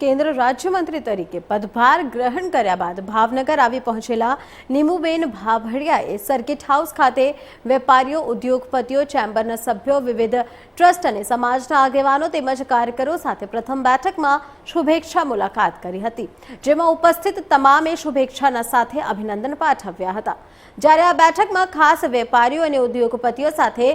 કેન્દ્ર રાજ્યમંત્રી તરીકે પદભાર ગ્રહણ કર્યા બાદ ભાવનગર આવી પહોંચેલા નીમુબેન ભાભડિયાએ સર્કિટ હાઉસ ખાતે વેપારીઓ, ઉદ્યોગપતિઓ, ચેમ્બરના સભ્યો, વિવિધ ટ્રસ્ટ અને સમાજના આગેવાનો તેમજ કાર્યકરો સાથે પ્રથમ બેઠકમાં શુભેચ્છા મુલાકાત કરી હતી, જેમાં ઉપસ્થિત તમામે શુભેચ્છાના સાથે અભિનંદન પાઠવ્યા હતા. જ્યારે આ બેઠકમાં ખાસ વેપારીઓ અને ઉદ્યોગપતિઓ સાથે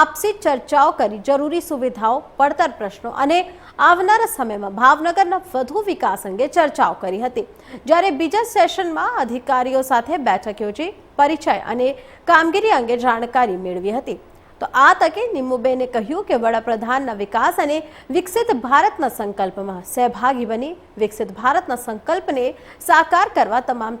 આપસી ચર્ચાઓ કરી જરૂરી સુવિધાઓ, પડતર પ્રશ્નો અને આવનારા સમયમાં ભાવનગરના વધુ વિકાસ અંગે ચર્ચાઓ કરી હતી. જ્યારે બીજા સેશનમાં અધિકારીઓ સાથે બેઠક યોજી, પરિચય અને કામગીરી અંગે જાણકારી મેળવી હતી. તો આ તકે નિમુબેને કહ્યું કે વડાપ્રધાનના વિકાસ અને વિકસિત ભારતના સંકલ્પમાં સહભાગી બની, વિકસિત ભારતના સંકલ્પને સાકાર કરવા તમામ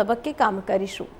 તબક્કે કામ કરીશું.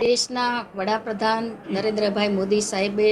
દેશના વડાપ્રધાન નરેન્દ્રભાઈ મોદી સાહેબે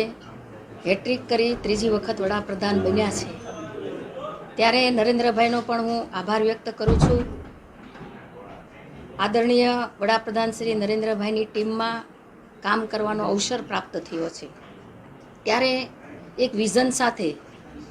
હેટ્રિક કરી ત્રીજી વખત વડાપ્રધાન બન્યા છે. ત્યારે નરેન્દ્રભાઈનો પણ હું આભાર વ્યક્ત કરું છું. આદરણીય વડાપ્રધાન શ્રી નરેન્દ્રભાઈની ટીમમાં કામ કરવાનો અવસર પ્રાપ્ત થયો છે. ત્યારે એક વિઝન સાથે,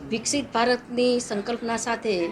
વિકસિત ભારતની સંકલ્પના સાથે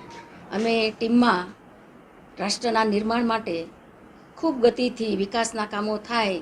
અમે ટીમમાં રાષ્ટ્રના નિર્માણ માટે ખૂબ ગતિથી વિકાસના કામો થાય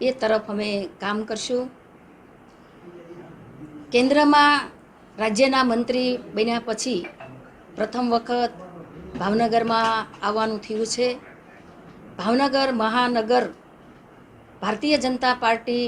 એ તરફ અમે કામ કરશું. કેન્દ્રમાં રાજ્યના મંત્રી બન્યા પછી પ્રથમ વખત ભાવનગરમાં આવવાનું થયું છે. ભાવનગર મહાનગર ભારતીય જનતા પાર્ટી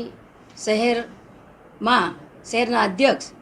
શહેરમાં શહેરના અધ્યક્ષ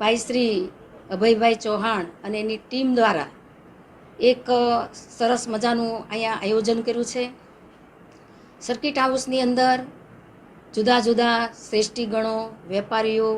ભાઈ શ્રી અભયભાઈ ચૌહાણ અને એની ટીમ દ્વારા એક સરસ મજાનું અહીંયા આયોજન કર્યું છે. સર્કિટ હાઉસની અંદર જુદા જુદા શ્રેષ્ઠીગણો, વેપારીઓ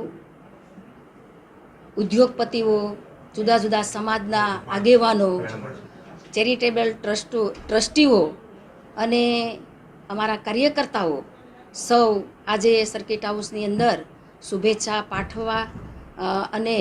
ઉદ્યોગપતિઓ, જુદા જુદા સમાજના આગેવાનો, ચેરિટેબલ ટ્રસ્ટો, ટ્રસ્ટીઓ અને અમારા કાર્યકર્તાઓ સૌ આજે સર્કિટ હાઉસની અંદર શુભેચ્છા પાઠવવા અને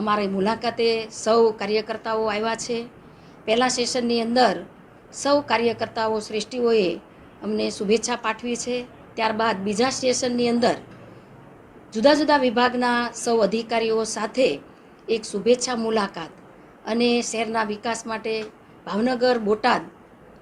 અમારી મુલાકાતે સૌ કાર્યકર્તાઓ આવ્યા છે. પહેલા સેશનની અંદર સૌ કાર્યકર્તાઓ, શ્રેષ્ઠીઓએ અમને શુભેચ્છા પાઠવી છે. ત્યારબાદ બીજા સેશનની અંદર જુદા જુદા વિભાગના સૌ અધિકારીઓ સાથે એક શુભેચ્છા મુલાકાત અને શહેરના વિકાસ માટે ભાવનગર, બોટાદ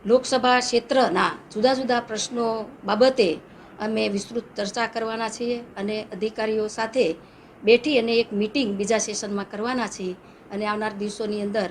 લોકસભા ક્ષેત્રના જુદા જુદા પ્રશ્નો બાબતે અમે વિસ્તૃત ચર્ચા કરવાના છીએ અને અધિકારીઓ સાથે બેઠી અને એક મિટિંગ બીજા સેશનમાં કરવાના છીએ અને આવનાર દિવસોની અંદર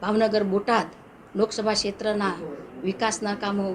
ભાવનગર, બોટાદ લોકસભા ક્ષેત્રના વિકાસના કામો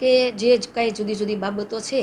કે જ કંઈ જુદી જુદી બાબતો છે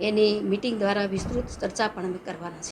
એની મિટિંગ દ્વારા વિસ્તૃત ચર્ચા પણ અમે કરવાના છે